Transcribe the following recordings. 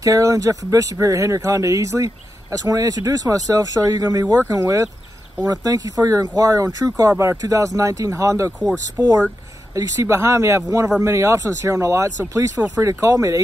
Carolyn, Jeffery Bishop here at Hendrick Honda Easley. I just want to introduce myself, show you you're going to be working with. I want to thank you for your inquiry on TrueCar about our 2019 Honda Accord Sport. As you see behind me, I have one of our many options here on the lot, so please feel free to call me at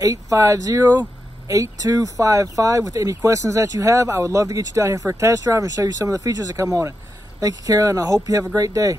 864-850-8255 with any questions that you have. I would love to get you down here for a test drive and show you some of the features that come on it. Thank you, Carolyn. I hope you have a great day.